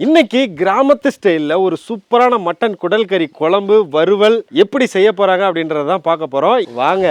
இன்னைக்கு கிராமத்து ஸ்டைலில் ஒரு சூப்பரான மட்டன் குடல் கறி குழம்பு வறுவல் எப்படி செய்ய போகிறாங்க அப்படின்றத தான் பார்க்க போகிறோம் வாங்க.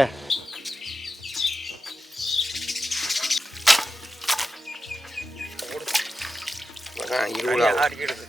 இருபது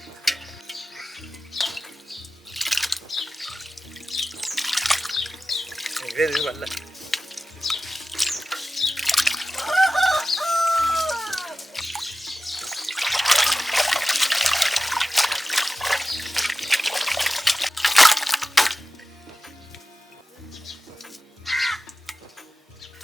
இது வரல.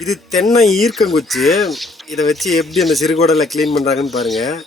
இது தென்னை ஈர்க்கங்குச்சி. இதை வச்சு எப்படி அந்த சிறுகோடலை க்ளீன் பண்ணுறாங்கன்னு பாருங்கள்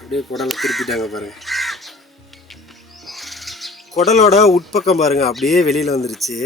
அப்படியே குடலை திருப்பிட்டாங்க பாருங்க. குடலோட உட்பக்கம் பாருங்க அப்படியே வெளியில வந்துருச்சு.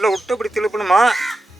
உள்ள விட்டு இப்படி திருப்பணுமா?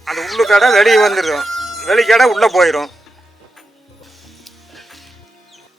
அந்த உள்ளு கடை வெளியே வந்துடும் வெளி கடை உள்ளே போயிடும்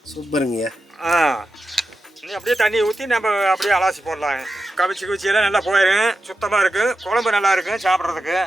சூப்பருங்க ஆ. நீ அப்படியே தண்ணி ஊற்றி நம்ம அப்படியே அலாசி போடலாம். கவிச்சி கவிச்சியெல்லாம் நல்லா போயிடும் சுத்தமாக இருக்குது குழம்பு நல்லா இருக்கும் சாப்பிட்றதுக்கு.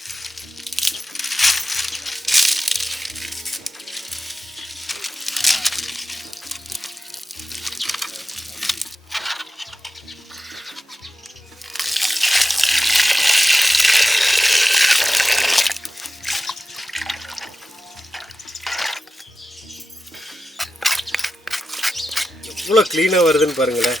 எவ்வளோ க்ளீனாக வருதுன்னு பாருங்களேன்.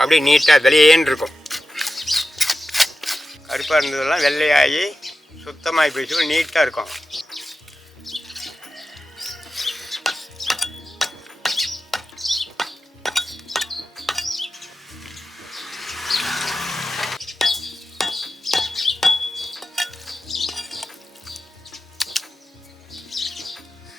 அப்படியே நீட்டாக வெளியேன்னு இருக்கும் கருப்பாக இருந்ததெல்லாம் வெள்ளையாகி சுத்தமாகி போயிடுச்சு. நீட்டாக இருக்கும்.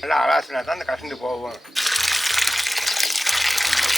நல்லா அலாசினா தான் அந்த கசந்து போகும்.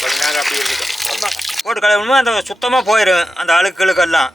கொஞ்ச நேரம் அப்படியே இருக்கட்டும். போட்டு கழுவணுமா அந்த சுத்தமாக போயிடும் அந்த அழுக்களுக்கெல்லாம்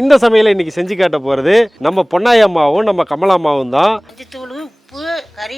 இந்த சமையலை இன்னைக்கு செஞ்சு காட்ட போகிறது நம்ம பொன்னாய் அம்மாவும் நம்ம கமலா அம்மாவும் தான்.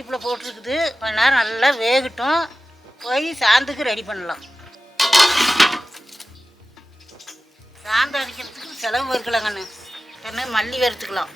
கறிவேப்பிலை போட்டிருக்குது. கொஞ்ச நேரம் நல்லா வேகட்டும். போய் சாந்துக்கு ரெடி பண்ணலாம். சாந்து அரைக்கிறதுக்கு செலவு வறுக்கலாங்கண்ணு கண்ணு மல்லி வறுத்துக்கலாம்.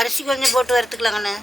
அரிசி கொஞ்சம் போட்டு வறுத்துக்கலாங்கண்ணு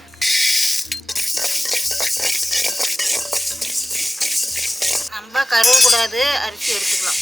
கருவக்கூடாது அரிசி எடுத்துக்கலாம்.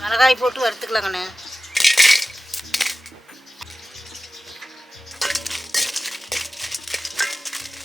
மிளகாய் போட்டு வறுத்துக்கலாங்கண்ணே.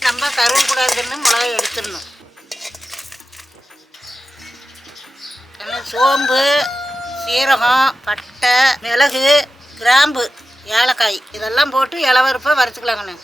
நம்ம கருவக்கூடாதுன்னு மிளகாய் எடுத்துடணும். சோம்பு சீரகம் பட்டை மிளகு கிராம்பு ஏலக்காய் இதெல்லாம் போட்டு இளவரப்பாக வறுத்துக்கலாங்கண்ணே.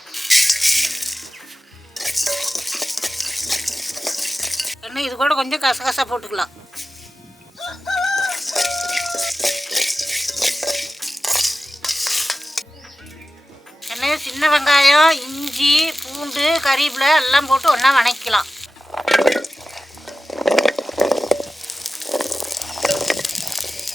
இன்னும் இது கூட கொஞ்சம் கசகசா போட்டுக்கலாம். என்ன சின்ன வெங்காயம் இஞ்சி பூண்டு கறிவேப்பிலை எல்லாம் போட்டு ஒன்றா வணக்கிக்கலாம்.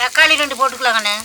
தக்காளி ரெண்டு போட்டுக்கலாங்கண்ணே.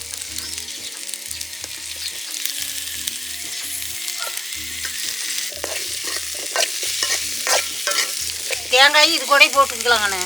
தேங்காய் இது கூட போட்டுக்கலாங்கண்ணே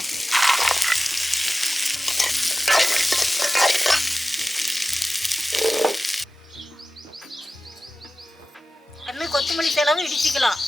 கொத்தமல்லி செலவு இடிச்சிக்கலாம்.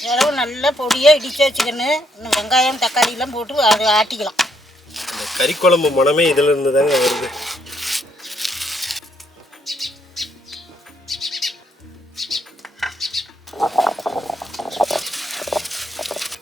செலவு நல்லா பொடியாக இடிச்சு வச்சுக்கணும் இன்னும் வெங்காயம் தக்காளிலாம் போட்டு அதை ஆட்டிக்கலாம். அந்த கறி குழம்பு மனமே இதுல இருந்து தாங்க வருது.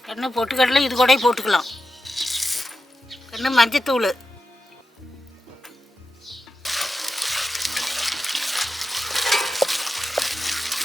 கண்ணு பொட்டுக்கடலை இது கூட போட்டுக்கலாம். கண்ணு மஞ்சத்தூள்.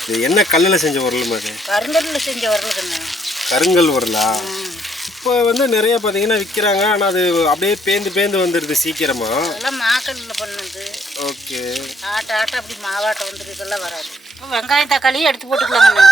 இது என்ன கல்லில் செஞ்ச உரலுமா அது கருங்கல்ல செஞ்ச வரல கண்ணு கருங்கல் உரலா இப்போ வந்து நிறைய பார்த்தீங்கன்னா விற்கிறாங்க ஆனால் அது அப்படியே பேந்து பேந்து வந்துடுது சீக்கிரமா. அதெல்லாம் மாக்கல்லில் பண்ணது. ஓகே. ஆட்ட ஆட்ட அப்படி மாவாட்டம் வந்துட்டு இதெல்லாம் வராது. வெங்காயம் தக்காளியும் எடுத்து போட்டுக்கலாங்கண்ணா.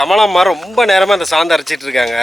கமலம்மா ரொம்ப நேரமாக இந்த சாந்தை அரைச்சிட்டு இருக்காங்க.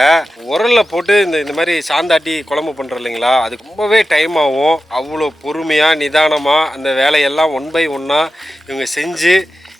உரலில் போட்டு இந்த இந்த மாதிரி சாந்தாட்டி குழம்பு பண்ணுறோம் இல்லைங்களா? அது ரொம்பவே டைம் ஆகும். அவ்வளோ பொறுமையாக நிதானமாக அந்த வேலையெல்லாம் ஒன் பை ஒன்னாக இவங்க செஞ்சு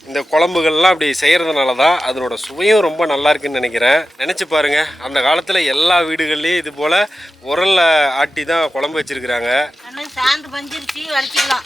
இந்த குழம்புகள்லாம் அப்படி செய்கிறதுனால தான் அதனோட சுவையும் ரொம்ப நல்லா இருக்குன்னு நினைக்கிறேன். நினச்சி பாருங்கள் அந்த காலத்தில் எல்லா வீடுகள்லேயும் இது போல் உரலில் ஆட்டி தான் குழம்பு வச்சுருக்குறாங்க. சாந்து பஞ்சிருச்சு வலிச்சிக்கலாம்.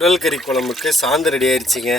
குடல் கறி குழம்புக்கு சாந்து ரெடி ஆயிடுச்சுங்க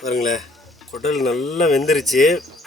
பாருங்களேன் குடல் நல்லா வெந்துருச்சு.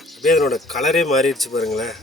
அப்படியே அதனோட கலரே மாறிடுச்சு பாருங்களேன்.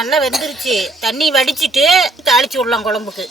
நல்லா வெந்துருச்சு. தண்ணி வடிச்சிட்டு தாளிச்சு விடலாம் குழம்புக்கு.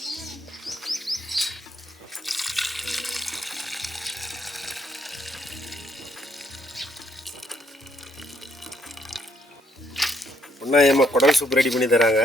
ஒன்றா ஏமா குடல் சூப் ரெடி பண்ணி தராங்க.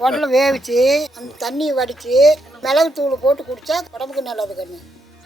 குடலை வேவிச்சு அந்த தண்ணியை வடித்து மிளகு தூள் போட்டு குடித்தா உடம்புக்கு நல்லது கண்ணு.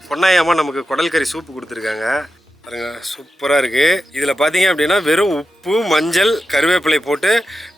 பொன்னாயம்மா நமக்கு குடல் கறி சூப்பு கொடுத்துருக்காங்க. பாருங்க சூப்பராக இருக்குது இதில் பார்த்தீங்க அப்படின்னா வெறும் உப்பு மஞ்சள் கருவேப்பிலை போட்டு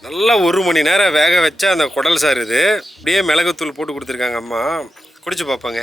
நல்லா ஒரு மணி நேரம் வேக வச்ச அந்த குடல் சாறு இது. அப்படியே மிளகுத்தூள் போட்டு கொடுத்துருக்காங்க அம்மா. குடிச்சு பார்ப்பாங்க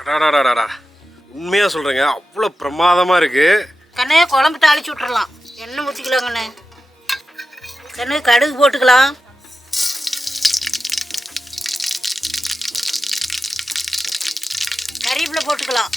அடாடாடாடா. உண்மையாக சொல்கிறேங்க அவ்வளோ பிரமாதமாக இருக்குது கண்ணே குழம்பு தாளிச்சு விட்டுறலாம். எண்ணெய் ஊற்றிக்கலாம் கண்ணு கடுகு போட்டுக்கலாம். கறிவேப்பிலை போட்டுக்கலாம்.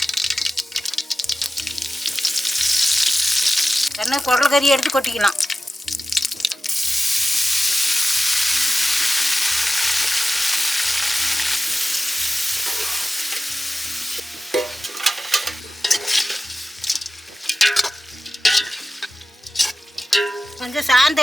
கண்ணு குடல் கறி எடுத்து கொட்டிக்கலாம்.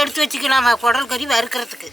எடுத்து வச்சுக்கலாமா? குடல் கறி வறுக்கிறதுக்கு.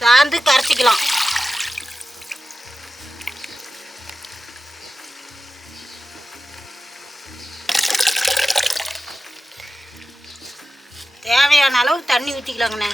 சாந்து கரைச்சிக்கலாம். தேவையான அளவு தண்ணி ஊற்றிக்கலாங்கண்ணே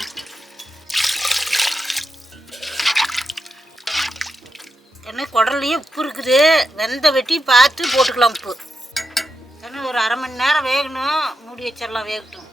என்ன குடல்லையும் உப்பு இருக்குது. வெந்த வெட்டி பார்த்து போட்டுக்கலாம் உப்பு. ஒரு அரை மணி நேரம் வேகணும். மூடி வச்சிடலாம் வேகட்டும்.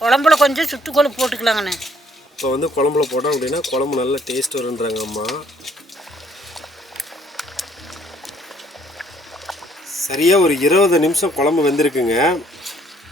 குழம்புல கொஞ்சம் சுட்டு போட்டுக்கலாங்கண்ணே. இப்போ வந்து குழம்புல போட்டோம் அப்படின்னா குழம்பு நல்லா டேஸ்ட் வருன்றாங்க அம்மா. சரியாக ஒரு இருபது நிமிஷம் குழம்பு வெந்திருக்குங்க.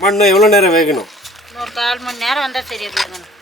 மண்ணு எவ்வளோ நேரம் வேகணும்? இன்னொரு கால் மணி நேரம் வந்தால் சரியா போயிருங்கண்ணே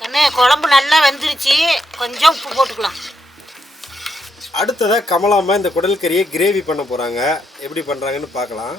கண்ணே குழம்பு நல்லா வெந்துருச்சு. கொஞ்சம் உப்பு போட்டுக்கலாம். அடுத்ததாக கமலாம்மா இந்த குடல் கறியை கிரேவி பண்ண போகிறாங்க எப்படி பண்ணுறாங்கன்னு பார்க்கலாம்.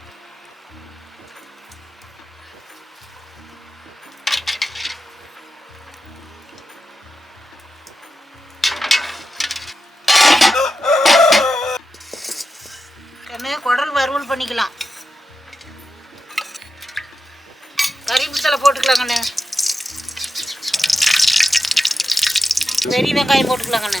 வெங்காயம் போட்டுக்கலாங்கண்ணே.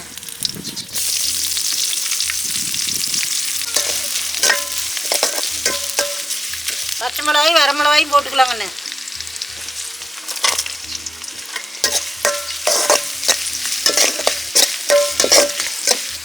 பச்சை மிளகாயும் வரமிளகாயும் போட்டுக்கலாங்கண்ணே.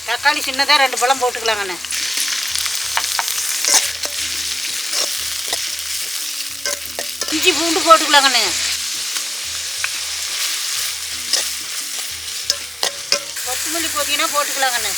தக்காளி சின்னதாக ரெண்டு பழம் போட்டுக்கலாங்கண்ணே. இஞ்சி பூண்டு போட்டுக்கலாங்கண்ணே. கொத்தமல்லி போட்டுக்கலாம் போட்டுக்கலாங்கண்ணே.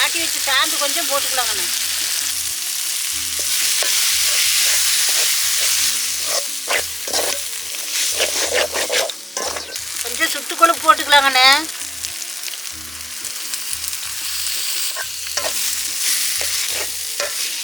ஆட்டி வச்சு சாந்து கொஞ்சம் போட்டுக்கலாங்கண்ணே. கொஞ்சம் சுட்டு கொழுப்பு போட்டுக்கலாங்கண்ணே.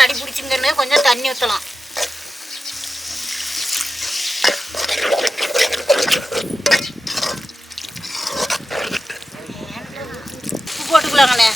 அடி பிடிச்சிங்கன்னு கொஞ்சம் தண்ணி ஊற்றலாம் போட்டுக்கலாங்கண்ணே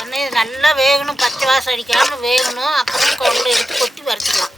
அண்ணே இது நல்லா வேகணும் பச்சை வாசம் அடிக்காமல் வேகணும். அப்புறம் குழம்புல எடுத்து கொட்டி வறுத்துக்கலாம்.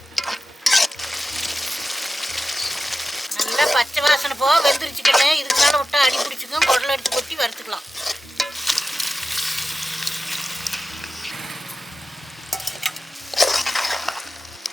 நல்லா பச்சை வாசனை போக வெந்துருச்சுக்கண்ணே இதுக்கு மேலே விட்டா அடி பிடிச்சிக்கும். குடலை எடுத்து கொட்டி வறுத்துக்கலாம்.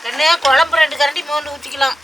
கண்ணே குழம்பு ரெண்டு கரண்டி மூணு ஊற்றிக்கலாம்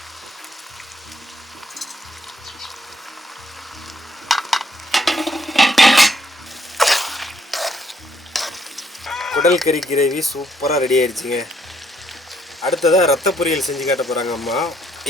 உடல் கறி கிரேவி சூப்பராக ரெடி ஆயிடுச்சுங்க. அடுத்ததாக ரத்த பொரியல் செஞ்சு காட்ட போகிறாங்க அம்மா.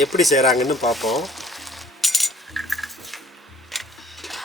எப்படி செய்கிறாங்கன்னு பார்ப்போம்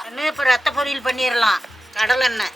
அண்ணே இப்போ ரத்த பொரியல் பண்ணிடலாம் கடலை எண்ணெய்.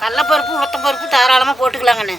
கடலப்பருப்பு உளுத்தம்பருப்பு தாராளமாக போட்டுக்கலாங்கண்ணே.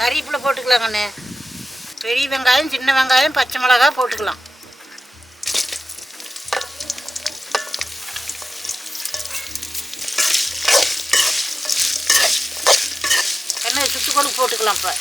கறிப்பில் போட்டுக்கலாங்கண்ணே. பெரிய வெங்காயம் சின்ன வெங்காயம் பச்சை மிளகா போட்டுக்கலாம். கொஞ்சம் சுட்டு போட்டுக்கலாம் இப்போ.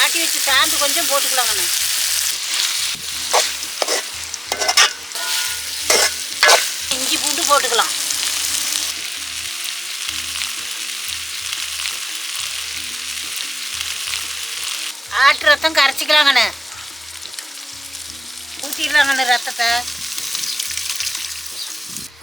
ஆட்டி வச்சு சாந்து கொஞ்சம் போட்டுக்கலாங்கண்ணே இஞ்சி பூண்டு போட்டுக்கலாம். ஆட்டு ரத்தம் கரைச்சிக்கலாங்கண்ணே. ஊற்றிடலாங்கண்ணே ரத்தத்தை.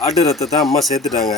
ஆட்டு ரத்தத்தை அம்மா சேர்த்துட்டாங்க.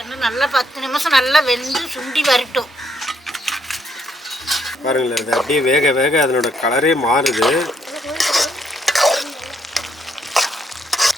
இன்னும் நல்லா பத்து நிமிஷம் நல்லா வெந்து சுண்டி வரட்டும். பாருங்களேன் இது அப்படியே வேக வேக அதனோட கலரே மாறுது.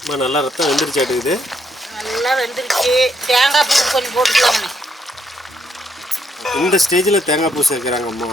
அம்மா நல்லா ரத்தம் வெந்துருச்சாட்டுக்குது நல்லா வெந்துருச்சு. தேங்காய் பூ கொஞ்சம் போட்டுக்கலாங்கண்ணே இந்த ஸ்டேஜில் தேங்காய் பூ சேர்க்குறாங்க அம்மா.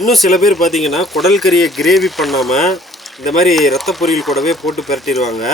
இன்னும் சில பேர் பார்த்தீங்கன்னா குடல் கறியை கிரேவி பண்ணாமல் இந்த மாதிரி ரத்த பொரியல் கூடவே போட்டு பிரட்டிடுவாங்க.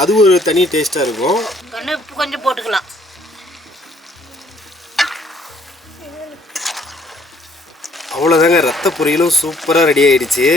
அது ஒரு தனி டேஸ்ட்டாக இருக்கும். கொஞ்சம் போட்டுக்கலாம். அவ்வளோதாங்க ரத்த பொரியலும் சூப்பராக ரெடி ஆயிடுச்சு.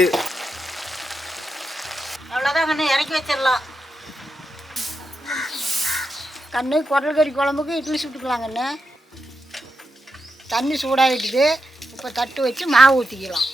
அவ்வளோதான் கண்ணு இறக்கி வச்சிடலாம். கண்ணு குடல் கறி குழம்புக்கு இட்லி சுட்டுக்கலாங்கண்ணே தண்ணி சூடாகிட்டுது இப்போ தட்டு வச்சு மாவு ஊற்றிக்கலாம்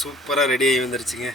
சூப்பராக ரெடி ஆகி வந்துருச்சுங்க.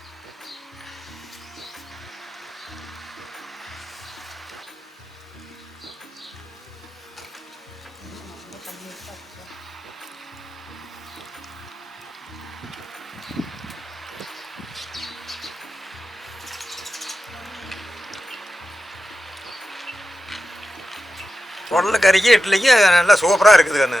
கடலைக்கறிக்கும் இட்லிக்கும் நல்லா சூப்பராக இருக்குது கண்ணு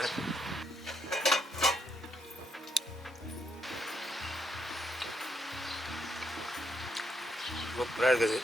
சூப்பராக இருக்குது.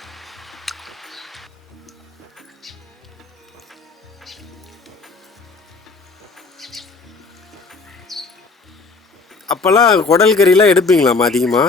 அப்போல்லாம் குடல் கறிலாம் எடுப்பீங்களாம்மா அதிகமாக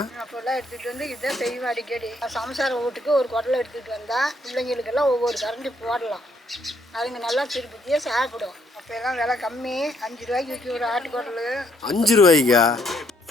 எடுத்துகிட்டு வந்து இதான் செய்வோம் அடிக்கடி. சம்சார வீட்டுக்கு ஒரு குடலை எடுத்துகிட்டு வந்தால் பிள்ளைங்களுக்கெல்லாம் ஒவ்வொரு கரண்டி போடலாம். அதுங்க நல்லா திருப்பதியாக சாப்பிடும். அப்போ எல்லாம் விலை கம்மி. அஞ்சு ரூபாய்க்கு விற்கி ஒரு ஆட்டு குடல் அஞ்சு ரூபாய்க்கா?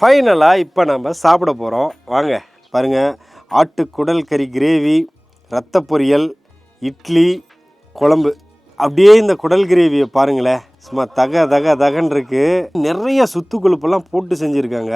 ஃபைனலாக இப்போ நம்ம சாப்பிட போகிறோம் வாங்க பாருங்கள் ஆட்டு குடல் கறி கிரேவி ரத்த பொரியல் இட்லி குழம்பு. அப்படியே இந்த குடல் கிரேவியை பாருங்களேன். சும்மா தக தக தகன்னு இருக்கு. நிறைய சுத்து கொழுப்பெல்லாம் போட்டு செஞ்சுருக்காங்க.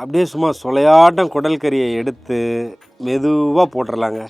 அப்படியே சும்மா சொலையாட்டம் குடல் கறியை எடுத்து மெதுவாக போட்டுடலாங்க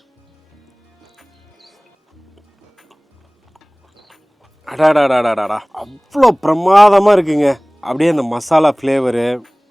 அடாடாடாடாடா. அவ்வளோ பிரமாதமாக இருக்குங்க. அப்படியே அந்த மசாலா ஃப்ளேவரு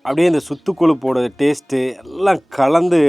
அப்படியே இந்த சுத்துக்கொழுப்போட டேஸ்ட்டு எல்லாம் கலந்து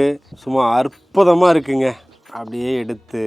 சும்மா அற்புதமாக இருக்குங்க. அப்படியே எடுத்து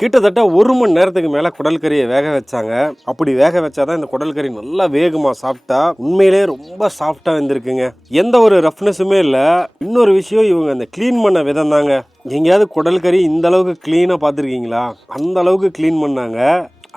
கிட்டத்தட்ட ஒரு மணி நேரத்துக்கு மேலே குடல் கறியை வேக வச்சாங்க. அப்படி வேக வச்சாதான் இந்த குடல் கறி நல்லா வேகமாக சாப்பிட்டா உண்மையிலே ரொம்ப சாஃப்டாக வந்திருக்குங்க. எந்த ஒரு ரஃப்னஸுமே இல்லை. இன்னொரு விஷயம் இவங்க அந்த க்ளீன் பண்ண விதம் தாங்க. எங்கேயாவது குடல் கறி இந்த அளவுக்கு க்ளீனாக பார்த்துருக்கீங்களா? அந்த அளவுக்கு க்ளீன் பண்ணாங்க.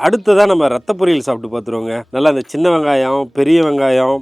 அடுத்ததான் நம்ம ரத்த பொரியல் சாப்பிட்டு பார்த்துருவோங்க. நல்லா அந்த சின்ன வெங்காயம் பெரிய வெங்காயம்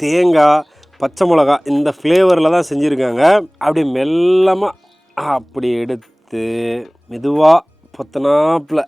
தேங்காய் பச்சை மிளகா இந்த ஃப்ளேவரில் தான் செஞ்சுருக்காங்க. அப்படி மெல்லமாக அப்படி எடுத்து மெதுவாக பத்தனாப்பில்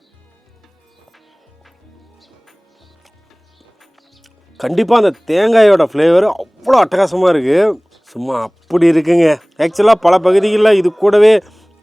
கண்டிப்பாக அந்த தேங்காயோட ஃப்ளேவர் அவ்வளோ அட்டகாசமாக இருக்குது சும்மா அப்படி இருக்குங்க. ஆக்சுவலாக பல பகுதிகளில் இது கூடவே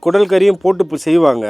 குடல் கறியும் போட்டு இப்போ செய்வாங்க.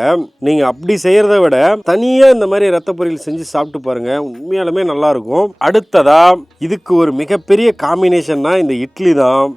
நீங்கள் அப்படி செய்கிறத விட தனியாக இந்த மாதிரி ரத்த பொரியல் செஞ்சு சாப்பிட்டு பாருங்கள் உண்மையாலுமே நல்லாயிருக்கும் அடுத்ததாக இதுக்கு ஒரு மிகப்பெரிய காம்பினேஷன்னா இந்த இட்லி தான்.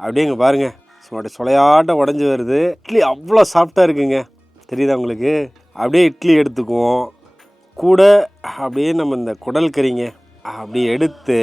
அப்படியே பாருங்கள் பாருங்க. சும்மா சொலையாட்டம் உடஞ்சி வருது. இட்லி அவ்வளோ சாஃப்டாக இருக்குங்க. தெரியுதா உங்களுக்கு? அப்படியே இட்லி எடுத்துக்குவோம். கூட அப்படியே நம்ம இந்த குடல் கறிங்க அப்படி எடுத்து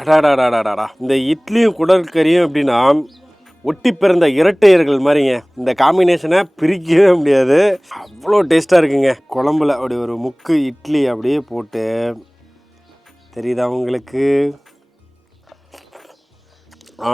அடாடாடாடாடா. இந்த இட்லியும் குடல் கறியும் எப்படின்னா ஒட்டி பிறந்த இரட்டையர்கள் மாதிரிங்க. இந்த காம்பினேஷனை பிரிக்கவே முடியாது. அவ்வளோ டேஸ்ட்டாக இருக்குங்க. குழம்புல அப்படி ஒரு முக்கு இட்லி அப்படியே போட்டு தெரியுதா உங்களுக்கு? ஆ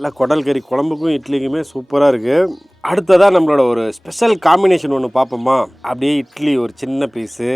இல்லை குடல் கறி குழம்புக்கும் இட்லிக்குமே சூப்பராக இருக்குது அடுத்ததாக நம்மளோட ஒரு ஸ்பெஷல் காம்பினேஷன் ஒன்று பார்ப்போமா? அப்படியே இட்லி ஒரு சின்ன பீஸு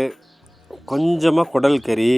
கொஞ்சமாக குடல் கறி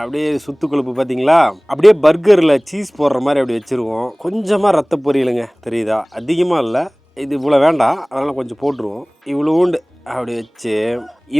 அப்படியே சுத்து கொழுப்பு பார்த்தீங்களா அப்படியே பர்கரில் சீஸ் போடுற மாதிரி அப்படி வச்சுருவோம். கொஞ்சமாக ரத்த பொரியலுங்க தெரியுதா? அதிகமாக இல்லை இது இவ்வளோ வேண்டாம். அதனால் கொஞ்சம் போட்டுருவோம். இவ்வளோண்டு அப்படி வச்சு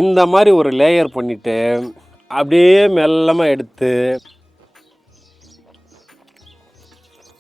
இந்த மாதிரி ஒரு லேயர் பண்ணிவிட்டு அப்படியே மெல்லமாக எடுத்து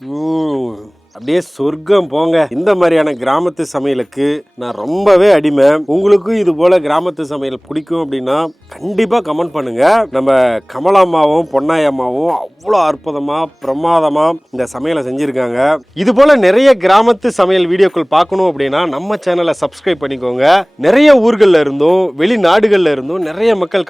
ம், அப்படியே சொர்க்கம் போங்க. இந்த மாதிரியான கிராமத்து சமையலுக்கு நான் ரொம்பவே அடிமை. உங்களுக்கும் இது போல கிராமத்து சமையல் பிடிக்கும் அப்படின்னா கண்டிப்பாக கமெண்ட் பண்ணுங்க. நம்ம கமலாம்மாவும் பொன்னாயம்மாவும் அவ்வளோ அற்புதமாக பிரமாதமாக இந்த சமையலை செஞ்சுருக்காங்க. இது போல நிறைய கிராமத்து சமையல் வீடியோக்கள் பார்க்கணும் அப்படின்னா நம்ம சேனலை சப்ஸ்கிரைப் பண்ணிக்கோங்க. நிறைய ஊர்களில் இருந்தும் வெளிநாடுகளில் இருந்தும் நிறைய மக்கள்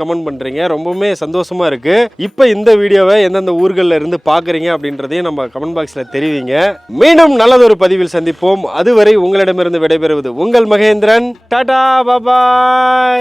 கமெண்ட் பண்ணுறீங்க ரொம்பவுமே சந்தோஷமா இருக்கு. இப்போ இந்த வீடியோவை எந்தெந்த ஊர்களில் இருந்து பார்க்குறீங்க அப்படின்றதையும் நம்ம கமெண்ட் பாக்ஸில் தெரிவிங்க. மே மீண்டும் நல்லதொரு பதிவில் சந்திப்போம். அதுவரை உங்களிடமிருந்து விடைபெறுவது உங்கள் மகேந்திரன். டாடா பாபாய்.